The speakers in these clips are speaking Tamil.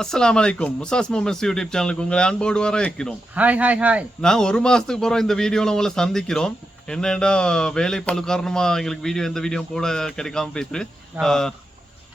அஸ்ஸலாமு அலைக்கும் முசாஸ் மூமெண்ட்ஸ் யூடியூப் சேனலுக்கு உங்களை அன்போடு வர வைக்கிறோம் ஹாய் ஹாய் ஹாய் நான் ஒரு மாசத்துக்கு போறோம் இந்த வீடியோல உங்களை சந்திக்கிறோம். என்னடா வேலை பழு காரணமா எங்களுக்கு வீடியோ எந்த வீடியோ கூட கிடைக்காம போயிட்டு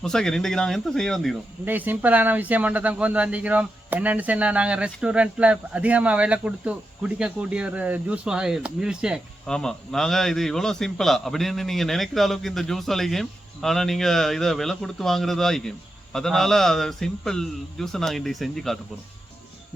முசாகர் இன்னைக்கு நாங்க எந்த செய்ய வந்திருக்கோம் இந்த சிம்பிளான விஷயம் மட்டும் தான் கொண்டு வந்திருக்கிறோம். என்னன்னு சொன்னா நாங்க ரெஸ்டாரண்ட்ல அதிகமா விலை கொடுத்து குடிக்கக்கூடிய ஒரு ஜூஸ் வகை மில்க் ஷேக் ஆமா நாங்க இது இவ்வளவு சிம்பிளா அப்படின்னு நீங்க நினைக்கிற அளவுக்கு இந்த ஜூஸ் அலைக்கும் ஆனா நீங்க இத விலை கொடுத்து வாங்குறதா ஐக்கும் அதனால சிம்பிள் ஜூஸை நாங்க இன்னைக்கு செஞ்சு காட்ட போறோம்.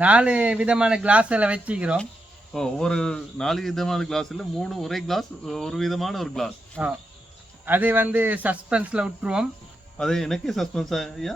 நாலு விதமான கிளாஸ்ல வச்சுக்கிறோம். ஓ ஒவ்வொரு நாலு விதமான கிளாஸ் இல்ல மூணு ஒரே கிளாஸ் ஒரு விதமான ஒரு கிளாஸ். அது வந்து சஸ்பென்ஸ்ல விட்டுருவோம். அது எனக்கே சஸ்பென்ஸ் ஐயா?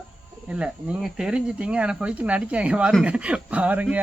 இல்ல நீங்க தெரிஞ்சிட்டீங்க ஆனா போயிட்டு நடிக்காங்க பாருங்க. பாருங்க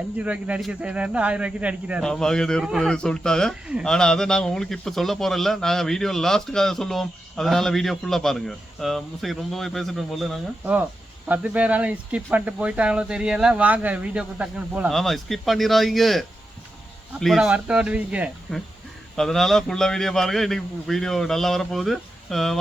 அஞ்சு ரூபாய்க்கு நடிக்க செய்யறாருன்னா ஆயிரம் ரூபாய்க்கு நடிக்கிறாரு. ஆமாங்க சொல்லிட்டாங்க. ஆனா அதை நாங்க உங்களுக்கு இப்ப சொல்ல போறோம்ல நாங்க வீடியோ லாஸ்ட்டுக்காக சொல்லுவோம். அதனால வீடியோ ஃபுல்லா பாருங்க. முசை ரொம்பவே பேசிட்டோம் போல நாங்க? ஓ பத்து பேராலும் ஸ்கிப் பண்ணிட்டு போயிட்டாங்களோ தெரியல. வாங்க வீடியோக்கு டக்குன்னு போலாம். ஆமா ஸ்கிப் பண்ணிடாதீங்க. அப்புறம் வருத்தப்படுவீங்க அதனால ஃபுல்லா வீடியோ பாருங்க. இன்னைக்கு வீடியோ நல்லா வரப்போகுது.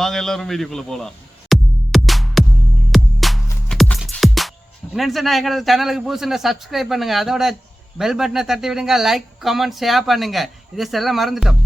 வாங்க எல்லாரும் வீடியோக்குள்ள போலாம். என்னன்னு சொன்னா எங்களோட சேனலுக்கு புதுசுன்னா சப்ஸ்கிரைப் பண்ணுங்க. அதோட பெல் பட்டனை தட்டி விடுங்க. லைக் கமெண்ட் ஷேர் பண்ணுங்க. இதை செல்ல மறந்துட்டோம்.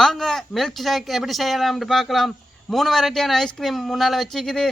வாங்க மில்க் ஷேக் எப்படி செய்யலாம்னு பார்க்கலாம். மூணு வெரைட்டியான ஐஸ்கிரீம் முன்னால் வச்சுக்குது.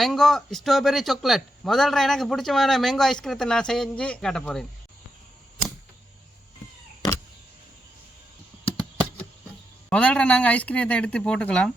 மேங்கோ ஸ்ட்ராபெரி சாக்லேட் முதல்ல எனக்கு பிடிச்சமான மேங்கோ ஐஸ்கிரீத்தை நான் செஞ்சு காட்ட போகிறேன் முதல்ல நாங்கள் ஐஸ்கிரீத்தை எடுத்து போட்டுக்கலாம்.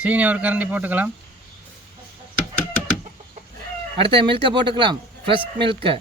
சீனி ஒரு கரண்டி போட்டுக்கலாம். அடுத்த மில்கை போட்டுக்கலாம். ஃப்ரெஷ் மில்க்கு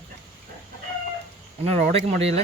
இன்னும் உடைக்க முடியல.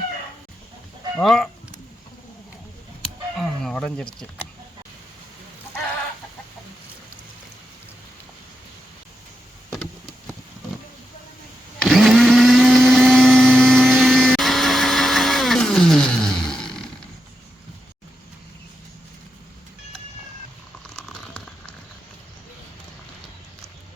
ஓ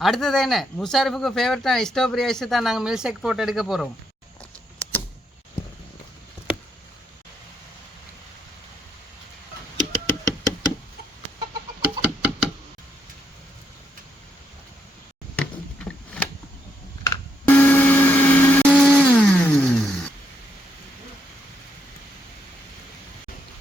அடுத்தது என்ன? முஷாரிஃபுக்கு ஃபேவரட்டாக ஸ்ட்ராபெரி ஐஸ் தான் நாங்கள் மில்க் ஷேக் போட்டு எடுக்க போகிறோம்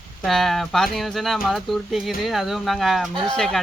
இப்போ பார்த்தீங்கன்னு சொன்னால் மழை துருட்டிக்குது அதுவும் நாங்கள் மில்க் ஷேக்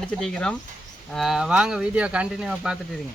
வாங்க வீடியோ கண்டினியூவாக பார்த்துட்டு இருங்க.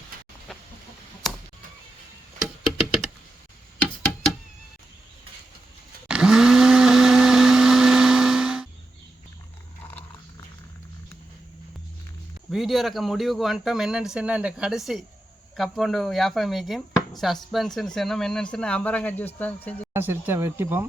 வீடியோ இருக்க முடிவுக்கு வந்துட்டோம். என்னென்னு சொன்னால் இந்த கடைசி கப்போண்டு வியாபாரம் மேக்கிங் சஸ்பென்ஸ்ன்னு சொன்னோம். என்னென்னு சொன்னால் அம்பரங்காய் ஜூஸ் தான் செஞ்சு சிரித்தா வெட்டிப்போம்.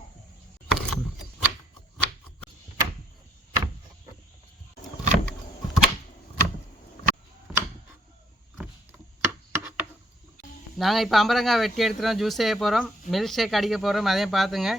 நாங்கள் இப்போ அம்பரங்காய் வெட்டி எடுத்துகிறோம் ஜூஸ் செய்ய போகிறோம் மில்க் ஷேக் அடிக்க போகிறோம் அதையும் பார்த்துங்க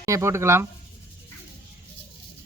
நீங்கள் போட்டுக்கலாம்.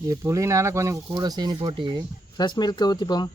இது புளினால் கொஞ்சம் கூட சீனி போட்டு ஃப்ரெஷ் மில்க்கை ஊற்றிப்போம்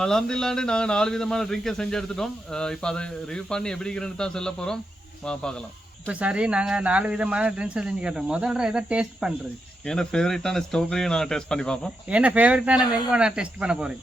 அலமதுல்லாண்டு நாங்கள் நாலு விதமான ட்ரிங்கை செஞ்சு எடுத்துட்டோம். இப்போ அதை ரிவ்யூ பண்ணி எப்படி இருக்குன்னு தான் சொல்ல போகிறோம் வா பார்க்கலாம். இப்போ சரி நாங்கள் நாலு விதமான ட்ரிங்க்ஸ் செஞ்சு கேட்டோம். முதல்ல இதை டேஸ்ட் பண்ணுறது என்னோட ஃபேவரட்டான ஸ்ட்ராபெரியை நாங்கள் டேஸ்ட் பண்ணி பார்ப்போம். என்ன ஃபேவரட்டான மேங்கோ நான் டெஸ்ட் பண்ண போகிறேன்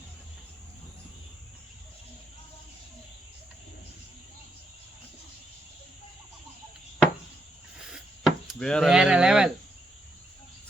வேற லெவல்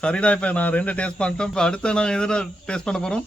சரிடா இப்போ நான் ரெண்டு டேஸ்ட் பண்ணிட்டோம். இப்போ அடுத்து நாங்கள் எதிர டேஸ்ட் பண்ண போகிறோம்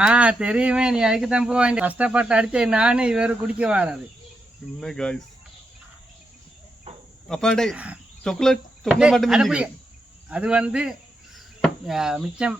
ஆ தெரியுமே நீ அதுக்கு தான் போவேன் கஷ்டப்பட்டு அடிச்சே நானு இவர் குடிக்க வராது. என்ன காய்ஸ் அப்பா டே சாக்லேட் சாக்லேட் மட்டும் அது வந்து மிச்சம்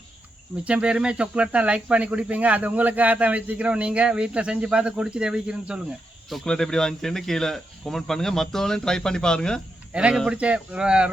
மிச்சம் பேருமே சாக்லேட் தான் லைக் பண்ணி குடிப்பீங்க. அது உங்களுக்காக தான் வச்சுக்கிறோம். நீங்கள் வீட்டில் செஞ்சு பார்த்து குடிச்சிட்டு எப்படிக்கிறேன்னு சொல்லுங்கள் சாக்லேட் எப்படி வாங்கிச்சேன்னு கீழே கமெண்ட் பண்ணுங்க. மற்றவங்களையும் ட்ரை பண்ணி பாருங்க. எனக்கு பிடிச்ச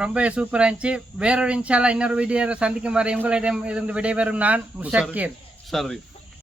ரொம்ப சூப்பராக இருந்துச்சு. வேறொரு இன்ஷால்லா இன்னொரு வீடியோ சந்திக்கும் வரை உங்களிடம் இருந்து விடைபெறும் நான் முஷக்கீர். சரி